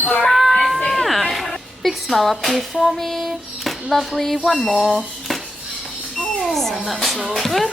กมาก Big smile up here for me. Lovely. One more. So that's so good.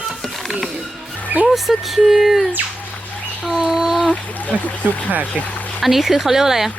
Oh, so cute. อ๋อจุกฉากสิอันนี้คือเขาเรียกว่าอะไรอะ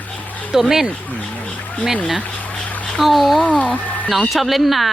ตัวเม่นอืมเม่นนะ โอ้น้องชอบเล่นน้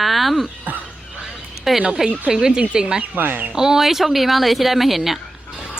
ำเคยเห็นนกเพนเพนกวินจริงๆไหมไม่ โอ้ยโชคดีมากเลยที่ได้มาเห็นเนี่ย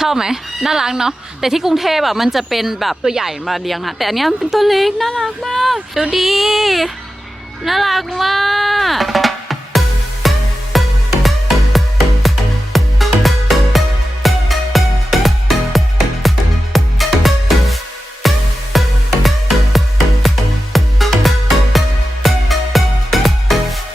ชอบไหมน่ารักเนาะแต่ที่กรุงเทพแบบมันจะเป็นแบบตัวใหญ่มาเลี้ยงนะแต่อันนี้มันเป็นตัวเล็กน่ารักมาก ดูดีน่ารักมาก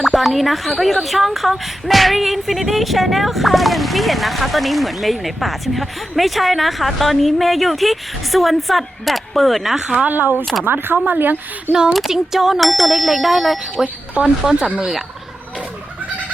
ค่ะทุกคนตอนนี้นะคะ ก็อยู่กับช่องของ Mary Infinity Channel ค่ะอย่างที่เห็นนะคะ ตอนนี้เหมือนเมย์อยู่ในป่าใช่ไหมคะไม่ใช่นะคะ ตอนนี้เมย์อยู่ที่สวนสัตว์แบบเปิดนะคะ เราสามารถเข้ามาเลี้ยงน้องจิงโจ้น้องตัวเล็กๆ ได้เลยโอ้ยป้อนป้อนจับมืออะ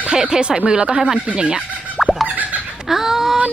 เทเทใส่มือแล้วก็ให้มันกินอย่างเงี้ยอ๋อ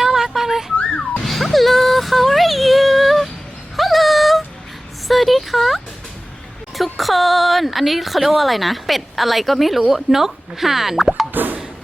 น่ารักมากเลย Hello how are อันนี้เขาเรียกว่าอะไรนะ เป็ดอะไรก็ไม่รู้นกห่าน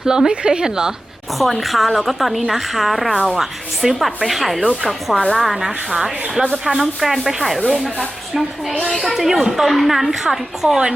เราไม่เคยเห็นเหรอ คนคะแล้วก็ตอนนี้นะคะเราอะซื้อบัตรไปถ่ายรูปกับควาล่านะคะ เราจะพาน้องแกรนไปถ่ายรูปนะคะ น้องควาล่าก็จะอยู่ตรงนั้นค่ะทุกคน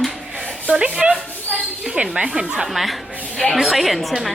ตัวเล็กๆเห็นไหมเห็นชัดไหมไม่ค่อยเห็นใช่ไหม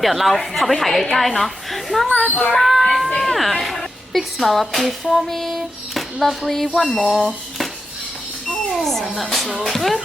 เดี๋ยวเราเข้าไปถ่ายใกล้ๆเนาะน่ารักมาก Big smile up here for me. Lovely. One more. So that's so good.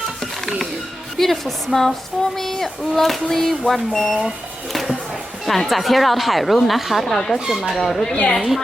Beautiful smile for me. Lovely. One more. หลังจากที่เราถ่ายรูปนะคะ เราก็จะมารอรูปตรงนี้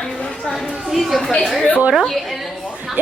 photo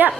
yep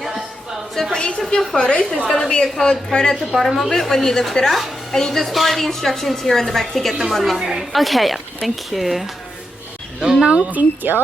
So for each of your photos, there's going to be a colored code at the bottom of it when you lift it up, and you just follow the instructions here on the back to get them online. okay yep thank you น้องจิงโจ้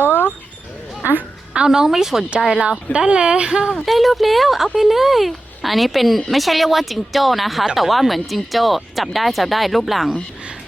อะเอาน้องไม่สนใจเรา ได้แล้ว ได้รูปแล้ว เอาไปเลย อันนี้เป็นไม่ใช่เรียกว่าจิงโจ้นะคะ แต่ว่าเหมือนจิงโจ้จับได้จับได้รูปหลัง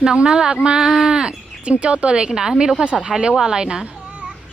น้องน่ารักมากจิงโจ้ตัวเล็กนะ ไม่รู้ภาษาไทยเรียกว่าอะไรนะ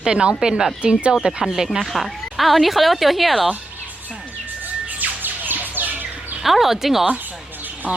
แต่น้องเป็นแบบจิงโจ้แต่พันธุ์เล็กนะคะอ้าวอันนี้เขาเรียกว่าเตียวเฮียเหรอเอ้าเหรอจริงเหรออ๋อ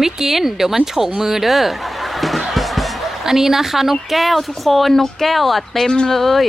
ไม่กิน เดี๋ยวมันโฉกมือเด้ออันนี้นะคะนกแก้วทุกคนนกแก้วอะเต็มเลย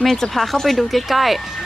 เมย์จะพาเข้าไปดูใกล้ๆ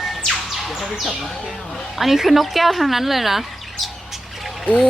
อันนี้คือนกแก้วทางนั้นเลยนะโอ้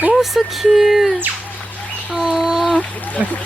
โอ้ so cute อ๋อ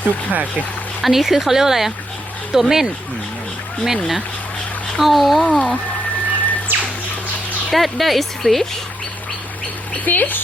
จุกฉากสิอันนี้คือเขาเรียกว่าอะไรอะตัวเม่นอืมเม่นนะอ๋อ that that is fish Fish?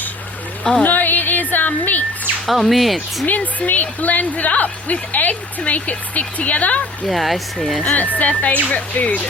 oh No, it is um, meat. Oh meat Minced meat blended up with egg to make it stick together, yeah I see I and see it's their favourite food.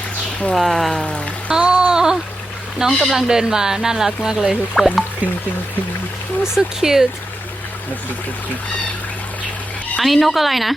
ว้าวอ๋อน้องกำลังเดินมา น่ารักมากเลยทุกคนทิ้งทิ้งทิ้ง oh so cute แล้วติ๊กติ๊กติ๊กอันนี้นกอะไรนะ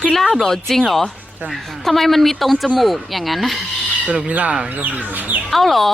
พิราบเหรอจริงเหรอใช่ใช่ทำไมมันมีตรงจมูกอย่างนั้นตัวพิล่ามันก็มีเหมือนกันแหละเอ้าเหรอ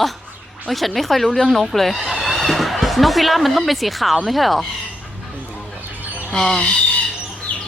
โอ้ยฉันไม่ค่อยรู้เรื่องนกเลย นกพิราบมันต้องเป็นสีขาวไม่ใช่เหรอ อ๋อ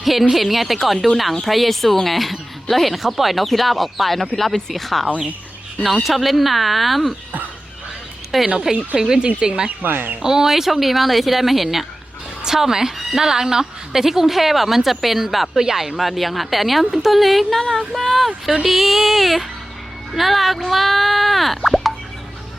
เห็นเห็นไงแต่ก่อนดูหนังพระเยซูไงแล้วเห็นเขาปล่อยนกพิราบออกไปนกพิราบเป็นสีขาวไงน้องชอบเล่นน้ำเคยเห็นนกเพนเพนกวินจริงๆไหมไม่โอ้ยโชคดีมากเลยที่ได้มาเห็นเนี่ย ชอบไหมน่ารักเนาะแต่ที่กรุงเทพแบบมันจะเป็นแบบตัวใหญ่มาเลี้ยงนะแต่อันเนี้ยมันเป็นตัวเล็กน่ารักมากดูดีน่ารักมาก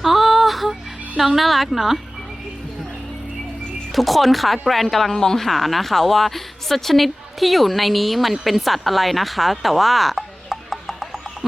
อ๋อน้องน่ารักเนาะ ทุกคนคะแกรนกำลังมองหานะคะว่าสัตว์ชนิดที่อยู่ในนี้มันเป็นสัตว์อะไรนะคะ แต่ว่า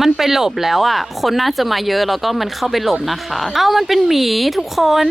มันไปหลบแล้วอะ คนน่าจะมาเยอะแล้วก็มันเข้าไปหลบนะคะ เอ้ามันเป็นหมีทุกคน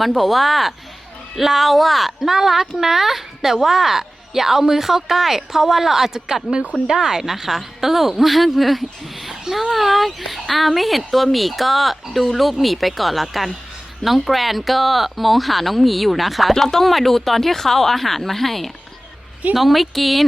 มันบอกว่าเราอะน่ารักนะ แต่ว่าอย่าเอามือเข้าใกล้ เพราะว่าเราอาจจะกัดมือคุณได้นะคะ ตลกมากเลย น่ารัก อ่าไม่เห็นตัวหมีก็ดูรูปหมีไปก่อนละกัน น้องแกรนก็มองหาน้องหมีอยู่นะคะ เราต้องมาดูตอนที่เขาเอาอาหารมาให้อะน้องไม่กิน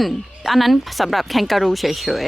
อันนั้นสำหรับแคนการูเฉย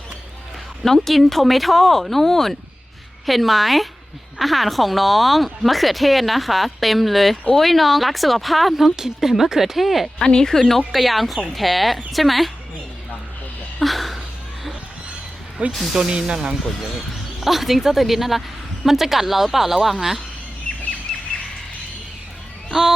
ๆ น้องกินโทเมโต้นู่น เห็นไหมอาหารของน้องมะเขือเทศนะคะ เต็มเลย อุ้ยน้องรักสุขภาพน้องกินแต่มะเขือเทศ อันนี้คือนกกระยางของแท้ใช่ไหมเฮ้ยจิงโจ้นี่น่ารักกว่าเยอะอ๋อจริงเจ้าตัวดินน่ารัก มันจะกัดเราหรือเปล่าระวังนะอ๋อ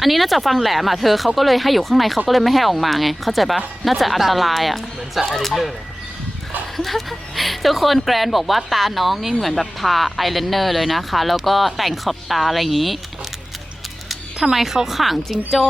อันนี้น่าจะฟังแหลมอะเธอเขาก็เลยให้อยู่ข้างในเขาก็เลยไม่ให้ออกมาไง เข้าใจปะน่าจะอันตรายอะ เหมือนสัตว์อะไรเนอร์เลยทุกคนแกรนบอกว่าตาน้องนี่เหมือนแบบทาอายไลเนอร์เลยนะคะ แล้วก็แต่งขอบตาอะไรอย่างนี้ทำไมเขาขังจิงโจ้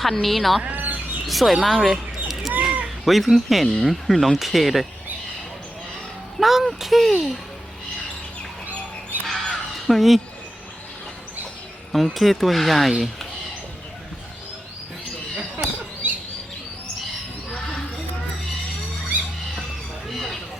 พันธุ์นี้เนาะสวยมากเลย เฮ้ยเพิ่งเห็นมีน้องเคด้วยน้องเคเฮ้ยน้องเคตัวใหญ่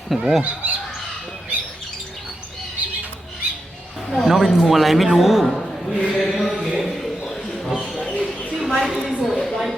โอ้โหน้องเป็นงูอะไรไม่รู้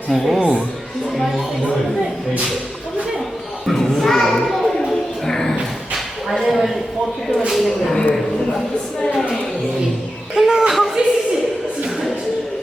โอ้โห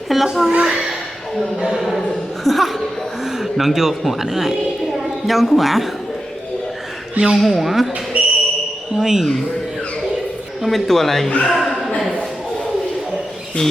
ฮัลโหลน้องโยกหัวด้วยโยกหัวโยกหัวเฮ้ยมันเป็นตัวอะไร มี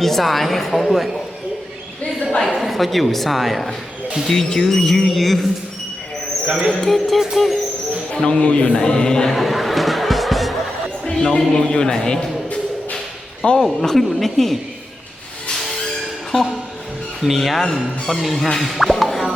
มีทรายให้เขาด้วย เขาอยู่ทรายอะยื้อยื้อยื้อยื้อน้องงูอยู่ไหน น้องงูอยู่ไหน โอ้ น้องอยู่นี่โอ้เนียนคนเนียน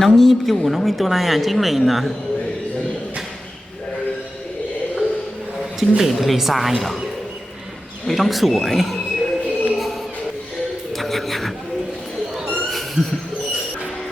น้องงีบอยู่ น้องเป็นตัวอะไรอะจิ้งเหลนนะจิ้งเหลนทะเลทรายเหรอ ไม่ต้องสวยยำยำยำ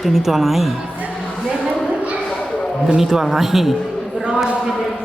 ตัวนี้ตัวอะไร ตัวนี้ตัวอะไร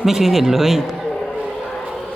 ไม่เคยเห็นเลย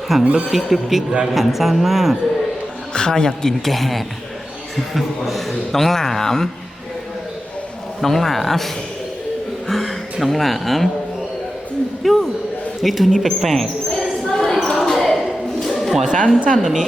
หางลุกดิกลุกดิกหางสั้นมาก ข้าอยากกินแก น้องหลาม น้องหลาม น้องหลามยูเฮ้ยตัวนี้แปลกๆ หัวสั้นๆตัวนี้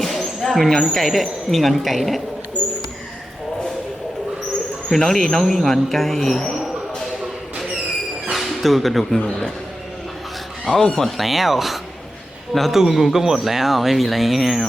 มีงอนไก่ด้วย มีงอนไก่ด้วยคือน้องดีน้องมีงอนไก่ตู้กระดูกงูเลยเอ้าหมดแล้ว แล้วตู้งูก็หมดแล้วไม่มีแล้ว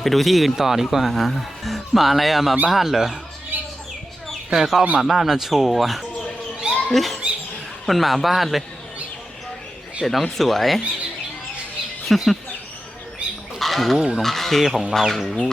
ไปดูที่อื่นต่อดีกว่าหมาอะไรอะหมาบ้านเหรอเธอเขาเอาหมาบ้านมาโชว์อะมันหมาบ้านเลยแต่น้องสวยโอ้น้องเท่ของเราโอ้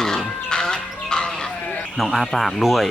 น้องอาปากด้วย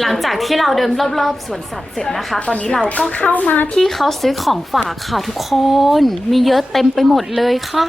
หลังจากที่เราเดินรอบๆสวนสัตว์เสร็จนะคะ ตอนนี้เราก็เข้ามาที่เขาซื้อของฝากค่ะทุกคน มีเยอะเต็มไปหมดเลยค่ะ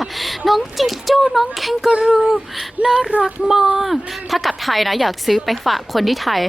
น้องจิงโจ้น้องแคนการูน่ารักมาก ถ้ากลับไทยนะอยากซื้อไปฝากคนที่ไทย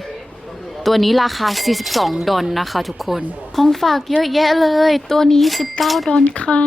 ตัวนี้ราคา 42 ดอลนะคะทุกคนของฝากเยอะแยะเลย ตัวนี้ 19 ดอลค่ะ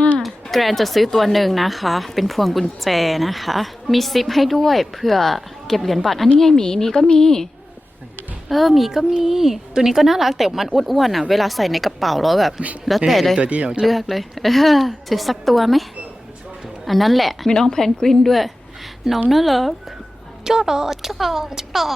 แกรนจะซื้อตัวหนึ่งนะคะ เป็นพวงกุญแจนะคะ มีซิปให้ด้วยเผื่อเก็บเหรียญบาทอันนี้ไงหมีนี้ก็มี เออหมีก็มี ตัวนี้ก็น่ารักแต่มันอ้วนๆอะ เวลาใส่ในกระเป๋าแล้วแบบ แล้วแต่เลยเอ้ยตัวที่เราจะเลือกเลยเออซื้อสักตัวไหม อันนั้นแหละ มีน้องแพนกวินด้วย น้องน่ารัก จ้าดอจ้าดอจ้าดอ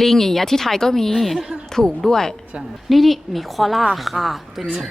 ลิงอย่างเงี้ยที่ไทยก็มีถูกด้วย ใช่นี่นี่มีคอล่าค่ะ ตัวนี้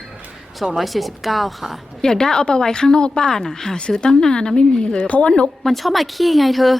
249 ค่ะ อยากได้เอาไปไว้ข้างนอกบ้านอะหาซื้อตั้งนานนะไม่มีเลย เพราะว่านกมันชอบมาขี้ไงเธอ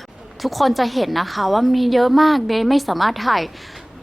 ทุกคนจะเห็นนะคะว่ามีเยอะมากเบย์ไม่สามารถถ่าย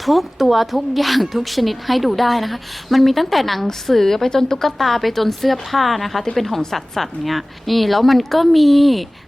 ทุกตัวทุกอย่างทุกชนิดให้ดูได้นะคะ มันมีตั้งแต่หนังสือไปจนตุ๊กตาไปจนเสื้อผ้านะคะ ที่เป็นของสัตว์สัตว์เนี้ยนี่แล้วมันก็มี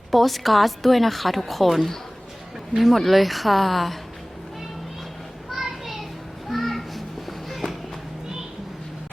โปสการ์ดด้วยนะคะทุกคน มีหมดเลยค่ะ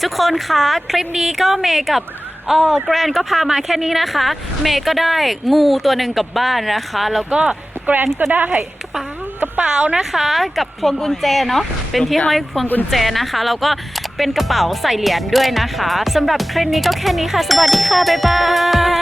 ทุกคนคะคลิปนี้ก็เมย์กับเออแกรนก็พามาแค่นี้นะคะ เมย์ก็ได้งูตัวหนึ่งกลับบ้านนะคะ แล้วก็แกรนก็ได้กระเป๋ากระเป๋านะคะ กับพวงกุญแจเนาะเป็นที่ห้อยพวงกุญแจนะคะแล้วก็เป็นกระเป๋าใส่เหรียญด้วยนะคะสำหรับคลิปนี้ก็แค่นี้ค่ะ สวัสดีค่ะบ๊ายบา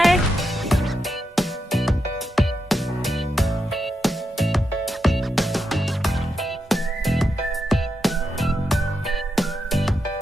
ย